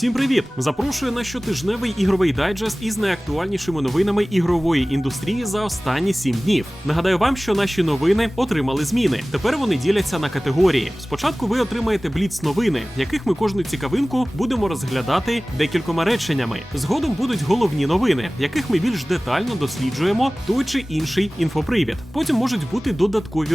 Усім привіт! Запрошую на щотижневий ігровий дайджест із найактуальнішими новинами ігрової індустрії за останні 7 днів. Нагадаю вам, що наші новини отримали зміни. Тепер вони діляться на категорії. Спочатку ви отримаєте бліц новини, в яких ми кожну цікавинку будемо розглядати декількома реченнями. Згодом будуть головні новини, яких ми більш детально досліджуємо той чи інший інфопривід. Потім можуть бути додаткові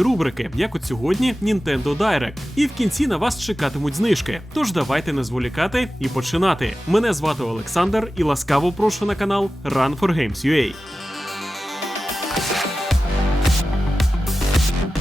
рубрики, як от сьогодні Nintendo Direct. І в кінці на вас чекатимуть знижки. Тож давайте не зволікати і починати. Мене звати Олександр і ласкаво прошу на канал Run for Games UA.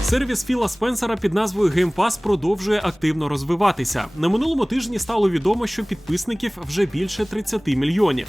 Сервіс Філа Спенсера під назвою Game Pass продовжує активно розвиватися. На минулому тижні стало відомо, що підписників вже більше 30 мільйонів.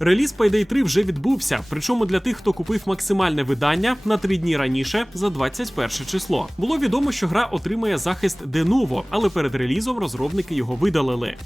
Реліз Payday 3 вже відбувся, причому для тих, хто купив максимальне видання на три дні раніше, за 21 число. Було відомо, що гра отримає захист Denuvo, але перед релізом розробники його видалили.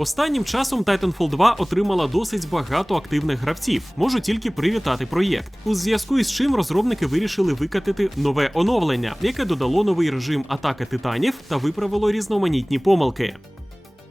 Останнім часом Titanfall 2 отримала досить багато активних гравців. Можу тільки привітати проєкт. У зв'язку із чим розробники вирішили викатити нове оновлення, яке додало новий режим атаки титанів та виправило різноманітні помилки.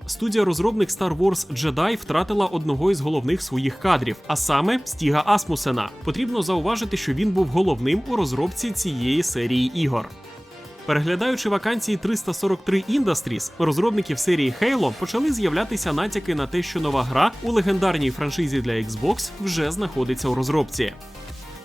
Студія розробник Star Wars Jedi втратила одного із головних своїх кадрів, а саме Стіга Асмусена. Потрібно зауважити, що він був головним у розробці цієї серії ігор. Переглядаючи вакансії 343 Industries, розробників серії Halo почали з'являтися натяки на те, що нова гра у легендарній франшизі для Xbox вже знаходиться у розробці.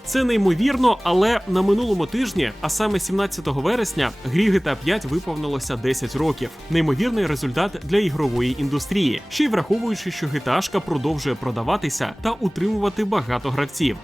Це неймовірно, але на минулому тижні, а саме 17 вересня, грі GTA 5 виповнилося 10 років. Неймовірний результат для ігрової індустрії, ще й враховуючи, що GTA продовжує продаватися та утримувати багато гравців.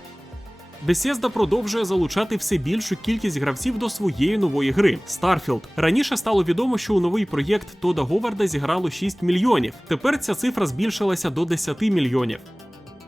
Bethesda продовжує залучати все більшу кількість гравців до своєї нової гри Starfield. Раніше стало відомо, що у новий проєкт Тода Говарда зіграло 6 мільйонів. Тепер ця цифра збільшилася до 10 мільйонів.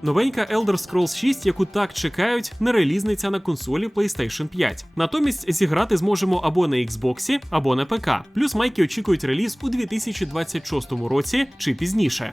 Новенька Elder Scrolls 6, яку так чекають, не релізниця на консолі PlayStation 5. Натомість зіграти зможемо або на Xbox, або на ПК. Плюс майки очікують реліз у 2026 році чи пізніше.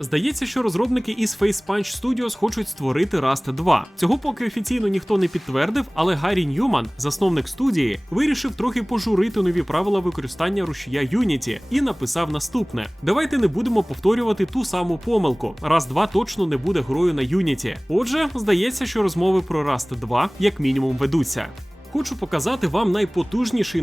Здається, що розробники із Face Punch Studios хочуть створити Rust 2. Цього поки офіційно ніхто не підтвердив, але Гаррі Ньюман, засновник студії, вирішив трохи пожурити нові правила використання рушія Unity і написав наступне: Давайте не будемо повторювати ту саму помилку. Rust 2 точно не буде грою на Unity. Отже, здається, що розмови про Rust 2 як мінімум ведуться. Хочу показати вам найпотужніший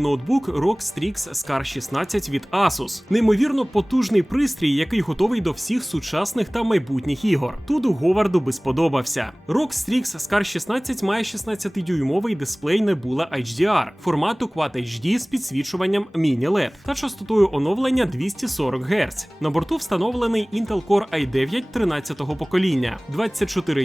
ноутбук ROG Strix Scar 16 від Asus. Неймовірно потужний пристрій, який готовий до всіх сучасних та майбутніх ігор. Тут у Говарду би сподобався. ROG Strix Scar 16 має 16-дюймовий дисплей Nebula HDR формату Quad HD з підсвічуванням Mini LED та частотою оновлення 240 Гц. На борту встановлений Intel Core i9 13-го покоління, 24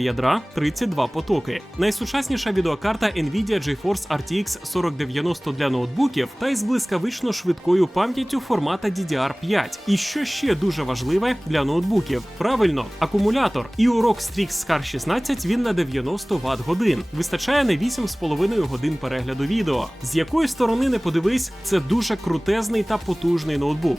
ядра, 32 потоки. Найсучасніша відеокарта Nvidia GeForce RTX 4090 для ноутбуків та із блискавично швидкою пам'яттю формата DDR5. І що ще дуже важливе для ноутбуків? Правильно, акумулятор. І у ROG Strix Scar 16 він на 90 Вт годин. Вистачає на 8,5 годин перегляду відео. З якої сторони не подивись, це дуже крутезний та потужний ноутбук.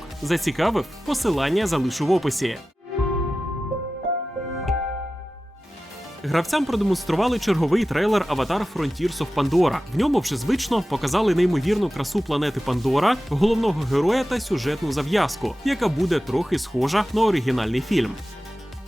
Зацікавив? Посилання залишу в описі. Гравцям продемонстрували черговий трейлер Аватар Frontiers of Pandora. В ньому вже звично показали неймовірну красу планети Пандора, головного героя та сюжетну зав'язку, яка буде трохи схожа на оригінальний фільм.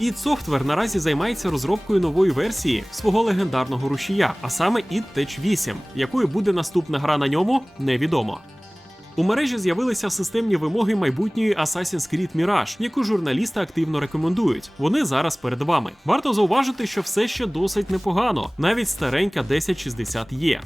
id Software наразі займається розробкою нової версії свого легендарного рушія, а саме id Tech 8. Якою буде наступна гра на ньому, невідомо. У мережі з'явилися системні вимоги майбутньої Assassin's Creed Mirage, яку журналісти активно рекомендують. Вони зараз перед вами. Варто зауважити, що все ще досить непогано, навіть старенька 1060 є.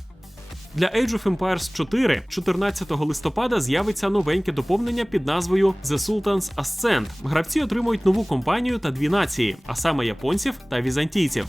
Для Age of Empires 4 14 листопада з'явиться новеньке доповнення під назвою The Sultan's Ascent. Гравці отримують нову компанію та дві нації, а саме японців та візантійців.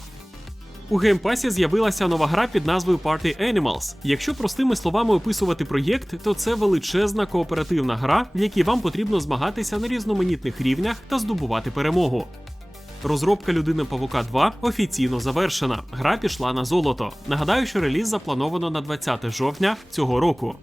У геймпасі з'явилася нова гра під назвою Party Animals. Якщо простими словами описувати проєкт, то це величезна кооперативна гра, в якій вам потрібно змагатися на різноманітних рівнях та здобувати перемогу. Розробка людини Павука 2 офіційно завершена. Гра пішла на золото. Нагадаю, що реліз заплановано на 20 жовтня цього року.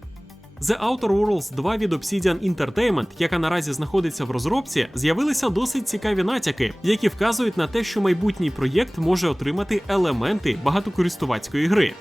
The Outer Worlds 2 від Obsidian Entertainment, яка наразі знаходиться в розробці, з'явилися досить цікаві натяки, які вказують на те, що майбутній проєкт може отримати елементи багатокористувацької гри.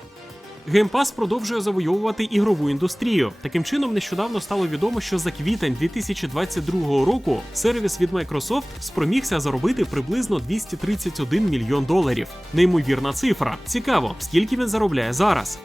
Game Pass продовжує завойовувати ігрову індустрію. Таким чином, нещодавно стало відомо, що за квітень 2022 року сервіс від Microsoft спромігся заробити приблизно 231 мільйон доларів. Неймовірна цифра. Цікаво, скільки він заробляє зараз.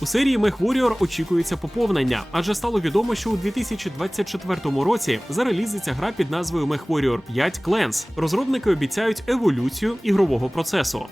У серії MechWarrior очікується поповнення, адже стало відомо, що у 2024 році зарелізиться гра під назвою MechWarrior 5 Clans. Розробники обіцяють еволюцію ігрового процесу.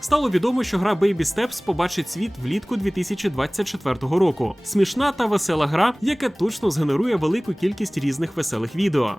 Стало відомо, що гра Baby Steps побачить світ влітку 2024 року. Смішна та весела гра, яка точно згенерує велику кількість різних веселих відео.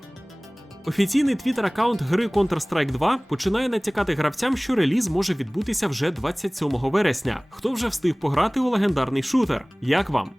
Офіційний твіттер-аккаунт гри Counter-Strike 2 починає натякати гравцям, що реліз може відбутися вже 27 вересня. Хто вже встиг пограти у легендарний шутер? Як вам?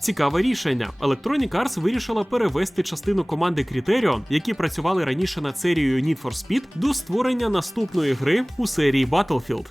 Цікаве рішення. Electronic Arts вирішила перевести частину команди Criterion, які працювали раніше над серією Need for Speed, до створення наступної гри у серії Battlefield.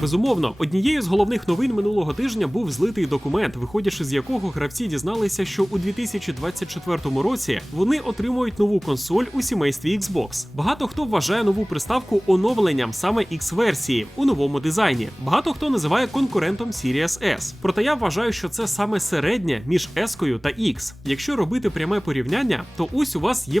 Безумовно, однією з головних новин минулого тижня був злитий документ, виходячи з якого гравці дізналися, що у 2024 році вони отримують нову консоль у сімействі Xbox. Багато хто вважає нову приставку оновленням саме X-версії у новому дизайні. Багато хто називає конкурентом Series S. Проте я вважаю, що це саме середнє між S та X. Якщо робити пряме порівняння, то ось у вас є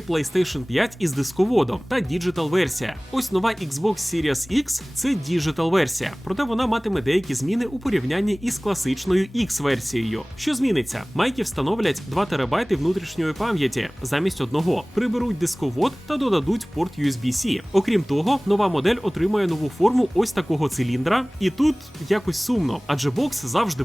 PlayStation 5 із дисководом та діджитал версія. Ось нова Xbox Series X це діджитал версія проте вона матиме деякі зміни у порівнянні із класичною X-версією. Що зміниться? Майки встановлять 2 терабайти внутрішньої пам'яті замість одного, приберуть дисковод та додадуть порт USB-C. Окрім того, нова модель отримує нову форму ось такого циліндра, і тут якось сумно, адже бокс завжди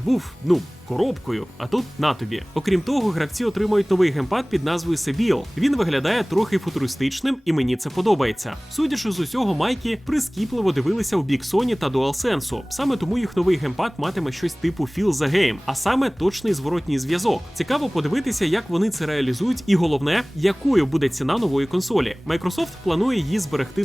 був, ну. Коробкою, а тут на тобі. Окрім того, гравці отримають новий геймпад під назвою Себіл. Він виглядає трохи футуристичним, і мені це подобається. Судячи з усього, майки прискіпливо дивилися у бік Sony та DualSense. Саме тому їх новий геймпад матиме щось типу Feel the Game, а саме точний зворотній зв'язок. Цікаво подивитися, як вони це реалізують, і головне, якою буде ціна нової консолі. Microsoft планує її зберегти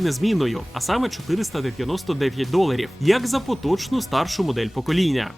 незмінною, а саме 499 доларів, як за поточну старшу модель покоління.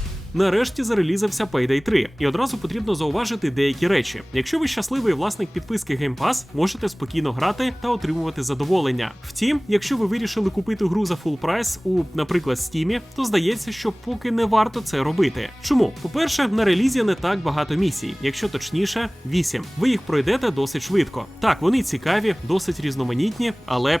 Нарешті зарелізався Payday 3, і одразу потрібно зауважити деякі речі. Якщо ви щасливий власник підписки Game Pass, можете спокійно грати та отримувати задоволення. Втім, якщо ви вирішили купити гру за фул прайс у, наприклад, Steam, то здається, що поки не варто це робити. Чому? По-перше, на релізі не так багато місій, якщо точніше, 8. Ви їх пройдете досить швидко. Так, вони цікаві, досить різноманітні, але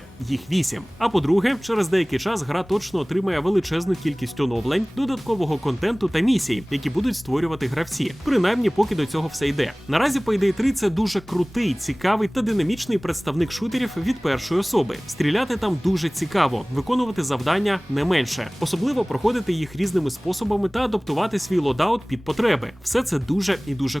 їх 8. А по-друге, через деякий час гра точно отримає величезну кількість оновлень, додаткового контенту та місій, які будуть створювати гравці, принаймні поки до цього все йде. Наразі Payday 3 це дуже крутий, цікавий та динамічний представник шутерів від першої особи. Стріляти там дуже цікаво, виконувати завдання не менше, особливо проходити їх різними способами та адаптувати свій лодаут під потреби. Все це дуже і дуже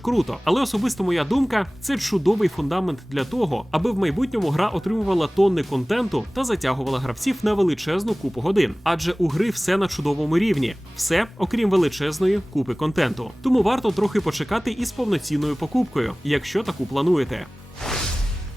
круто. Але особисто моя думка це чудовий фундамент для того, аби в майбутньому гра отримувала тонни контенту та затягувала гравців на величезну купу годин. Адже у гри все на чудовому рівні, все окрім величезної величезної купи контенту. Тому варто трохи почекати із повноцінною покупкою, якщо таку плануєте.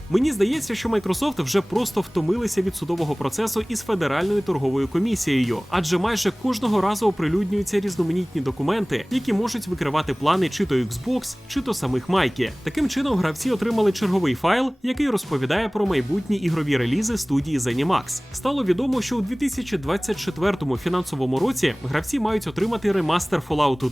Мені здається, що Microsoft вже просто втомилися від судового процесу із федеральною торговою комісією, адже майже кожного разу оприлюднюються різноманітні документи, які можуть викривати плани чи то Xbox, чи то самих Майки. Таким чином, гравці отримали черговий файл, який розповідає про майбутні ігрові релізи студії ZeniMax. Стало відомо, що у 2024 фінансовому році гравці мають отримати ремастер Fallout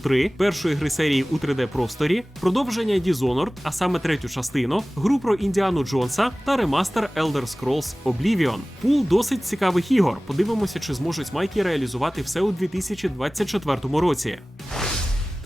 3, першої гри серії у 3D просторі, продовження Dishonored, а саме третю частину, гру про Індіану Джонса, Джонса та ремастер Elder Scrolls Oblivion. Пул досить цікавих ігор. Подивимося, чи зможуть майки реалізувати все у 2024 році.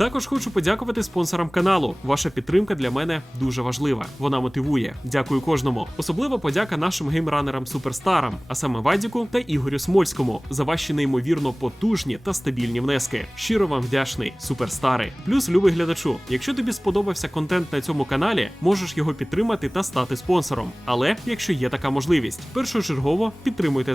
Також хочу подякувати спонсорам каналу. Ваша підтримка для мене дуже важлива. Вона мотивує. Дякую кожному. Особливо подяка нашим геймранерам суперстарам, а саме Вадіку та Ігорю Смольському, за ваші неймовірно потужні та стабільні внески. Щиро вам вдячний, суперстари. Плюс любий глядачу. Якщо тобі сподобався контент на цьому каналі, можеш його підтримати та стати спонсором. Але якщо є така можливість, першочергово підтримуйте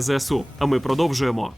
ЗСУ. А ми продовжуємо.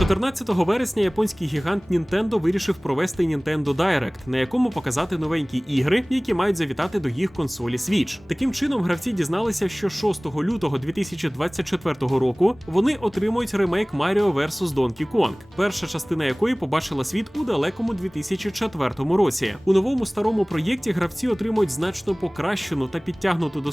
14 вересня японський гігант Nintendo вирішив провести Nintendo Direct, на якому показати новенькі ігри, які мають завітати до їх консолі Switch. Таким чином, гравці дізналися, що 6 лютого 2024 року вони отримують ремейк Mario vs. Donkey Kong, перша частина якої побачила світ у далекому 2004 році. У новому старому проєкті гравці отримують значно покращену та підтягнуту до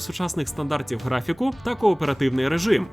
сучасних стандартів графіку та кооперативний режим.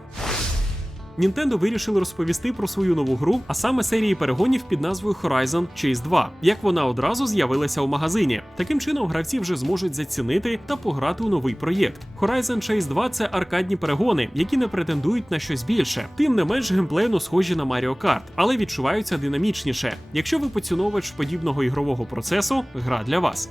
Nintendo вирішили розповісти про свою нову гру, а саме серії перегонів під назвою Horizon Chase 2, як вона одразу з'явилася у магазині. Таким чином, гравці вже зможуть зацінити та пограти у новий проєкт. Horizon Chase 2 – це аркадні перегони, які не претендують на щось більше. Тим не менш геймплейно схожі на Mario Kart, але відчуваються динамічніше. Якщо ви поціновувач подібного ігрового процесу, гра для вас.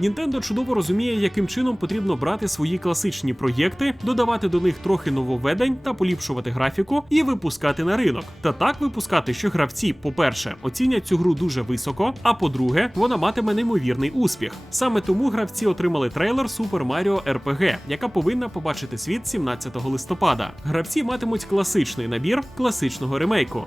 Nintendo чудово розуміє, яким чином потрібно брати свої класичні проєкти, додавати до них трохи нововведень та поліпшувати графіку і випускати на ринок. Та так випускати, що гравці, по-перше, оцінять цю гру дуже високо, а по-друге, вона матиме неймовірний успіх. Саме тому гравці отримали трейлер Super Mario RPG, яка повинна побачити світ 17 листопада. Гравці матимуть класичний набір класичного ремейку.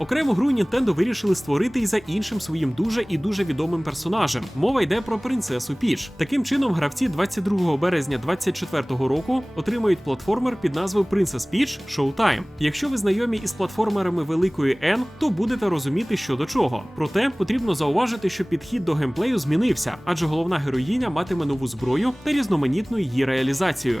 Окрему гру Nintendo вирішили створити і за іншим своїм дуже і дуже відомим персонажем. Мова йде про принцесу Піч. Таким чином, гравці 22 березня 2024 року отримають платформер під назвою Princess Peach Showtime. Якщо ви знайомі із платформерами великої N, то будете розуміти, що до чого. Проте потрібно зауважити, що підхід до геймплею змінився, адже головна героїня матиме нову зброю та різноманітну її реалізацію.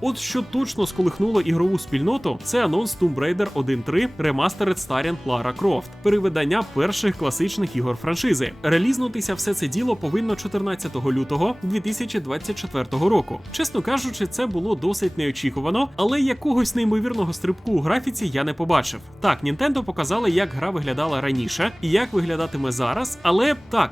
От що точно сколихнуло ігрову спільноту, це анонс Tomb Raider 1.3 Remastered Starring Lara Croft, перевидання перших класичних ігор франшизи. Релізнутися все це діло повинно 14 лютого 2024 року. Чесно кажучи, це було досить неочікувано, але якогось неймовірного стрибку у графіці я не побачив. Так, Nintendo показали, як гра виглядала раніше і як виглядатиме зараз. Але так,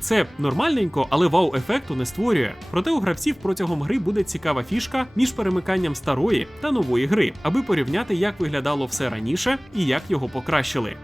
це нормальненько, але вау-ефекту не створює. Проте у гравців протягом гри буде цікава фішка між перемиканням старої та нової гри, аби порівняти, як виглядало все раніше і як його покращили.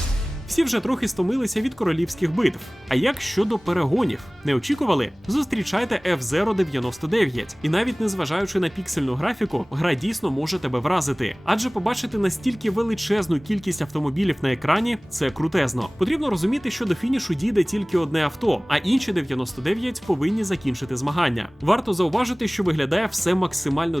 Всі вже трохи стомилися від королівських битв. А як щодо перегонів? Не очікували? Зустрічайте F-099. І навіть незважаючи на піксельну графіку, гра дійсно може тебе вразити. Адже побачити настільки величезну кількість автомобілів на екрані це крутезно. Потрібно розуміти, що до фінішу дійде тільки одне авто, а інші 99 повинні закінчити змагання. Варто зауважити, що виглядає все максимально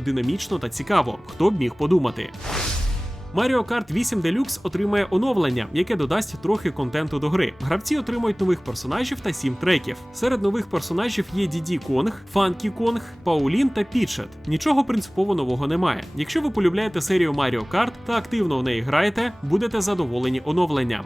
динамічно та цікаво. Хто б міг подумати. Mario Kart 8 Deluxe отримає оновлення, яке додасть трохи контенту до гри. Гравці отримують нових персонажів та 7 треків. Серед нових персонажів є Діді Конг, Фанкі Конг, Паулін та Пітчет. Нічого принципово нового немає. Якщо ви полюбляєте серію Mario Kart та активно в неї граєте, будете задоволені оновленням.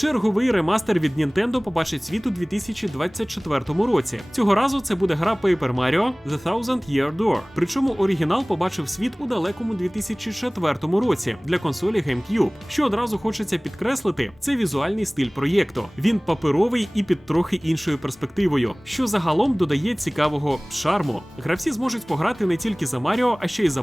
Черговий ремастер від Nintendo побачить світ у 2024 році. Цього разу це буде гра Paper Mario The Thousand Year Door. Причому оригінал побачив світ у далекому 2004 році для консолі GameCube. Що одразу хочеться підкреслити, це візуальний стиль проєкту. Він паперовий і під трохи іншою перспективою, що загалом додає цікавого шарму. Гравці зможуть пограти не тільки за Маріо, а ще й за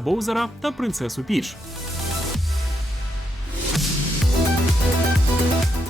Боузера та принцесу Піч.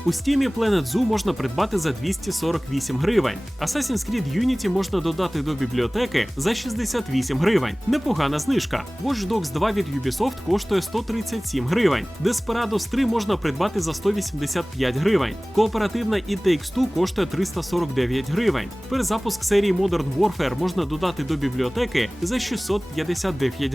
У стімі Planet Zoo можна придбати за 248 гривень. Assassin's Creed Unity можна додати до бібліотеки за 68 гривень. Непогана знижка. Watch Dogs 2 від Ubisoft коштує 137 гривень. Desperados 3 можна придбати за 185 гривень. Кооперативна It Takes Two коштує 349 гривень. Перезапуск серії Modern Warfare можна додати до бібліотеки за 659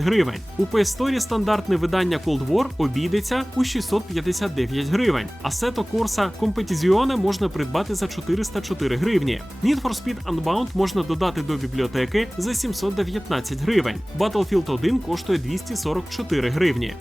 гривень. У PS Store стандартне видання Cold War обійдеться у 659 гривень. Assetto Corsa Competizione можна придбати за 404 гривні. Need for Speed Unbound можна додати до бібліотеки за 719 гривень. Battlefield 1 коштує 244 гривні.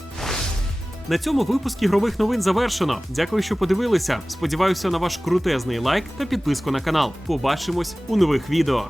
На цьому випуск ігрових новин завершено. Дякую, що подивилися. Сподіваюся на ваш крутезний лайк та підписку на канал. Побачимось у нових відео.